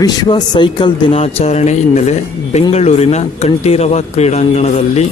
ವಿಶ್ವ ಸೈಕಲ್ ದಿನಾಚರಣೆ ಹಿನ್ನೆಲೆ ಬೆಂಗಳೂರಿನ ಕಂಠೀರವ ಕ್ರೀಡಾಂಗಣದಲ್ಲಿ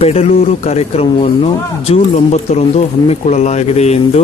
ಪೆಡಲೂರು ಕಾರ್ಯಕ್ರಮವನ್ನು ಜೂನ್ ಒಂಬತ್ತರಂದು ಹಮ್ಮಿಕೊಳ್ಳಲಾಗಿದೆ ಎಂದು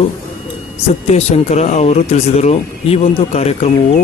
ಸತ್ಯಶಂಕರ ಅವರು ತಿಳಿಸಿದರು. ಈ ಒಂದು ಕಾರ್ಯಕ್ರಮವು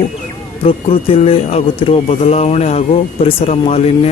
ಪ್ರಕೃತಿಯಲ್ಲಿ ಆಗುತ್ತಿರುವ ಬದಲಾವಣೆ ಹಾಗೂ ಪರಿಸರ ಮಾಲಿನ್ಯ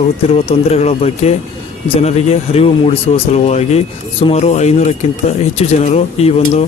ಆಗುತ್ತಿರುವ ತೊಂದರೆಗಳ ಬಗ್ಗೆ ಜನರಿಗೆ ಅರಿವು ಮೂಡಿಸುವ ಸಲುವಾಗಿ ಸುಮಾರು ಐನೂರಕ್ಕಿಂತ ಹೆಚ್ಚು ಜನರು ಈ ಒಂದು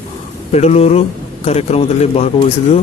ಪೆಡಲೂರು ಕಾರ್ಯಕ್ರಮದಲ್ಲಿ ಭಾಗವಹಿಸಿದ್ದು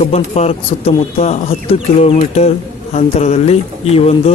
ಕಬ್ಬನ್ ಪಾರ್ಕ್ ಸುತ್ತಮುತ್ತ ಹತ್ತು ಕಿಲೋಮೀಟರ್ ಅಂತರದಲ್ಲಿ ಈ ಒಂದು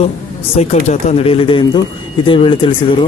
ಸೈಕಲ್ ಜಾಥಾ ನಡೆಯಲಿದೆ ಎಂದು ಇದೇ ವೇಳೆ ತಿಳಿಸಿದರು.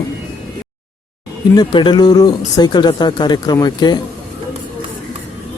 ಇನ್ನು ಪೆಡಲೂರು ಸೈಕಲ್ ಜಾಥಾ ಕಾರ್ಯಕ್ರಮಕ್ಕೆ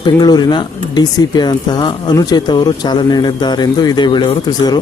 ಬೆಂಗಳೂರಿನ ಡಿಸಿಪಿ ಆದಂತಹ ಅನುಚೇತ್ ಅವರು ಚಾಲನೆ ನೀಡಿದ್ದಾರೆ ಎಂದು ಇದೇ ವೇಳೆ ಅವರು ತಿಳಿಸಿದರು.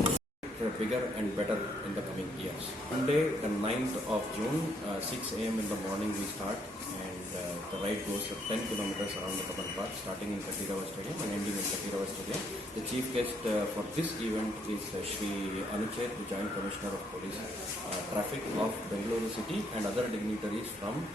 Monday, the 9th of June, uh, 6 a.m. in the morning we start and uh, the ride goes for 10 kilometers around the Kapan Park, starting in Katirava Stadium and ending in Katirava Stadium. The chief guest uh, for this event is uh, Shri Anuchet, the Joint Commissioner of Police uh, Traffic of Bengaluru City and other dignitaries from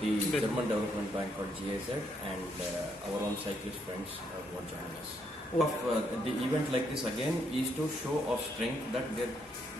the German Development Bank called GIZ and uh, our own cyclist friends uh, who are joining us of uh, the event like this again is to show of strength that there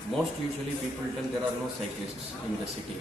most usually people tell there are no cyclists in the city.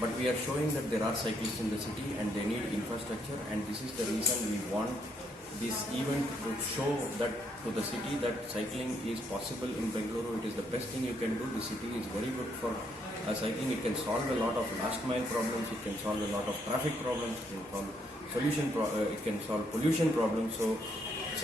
But we are showing that there are cyclists in the city and they need infrastructure and this is the reason we want this event to show that to the city that cycling is possible in Bengaluru. It is the best thing you can do. The city is very good for uh, cycling. It can solve a lot of last mile problems. It can solve a lot of traffic problems. It can solve solution pro- uh, it can solve pollution problems. So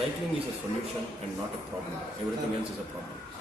cycling is a solution and not a problem. Everything else is a problem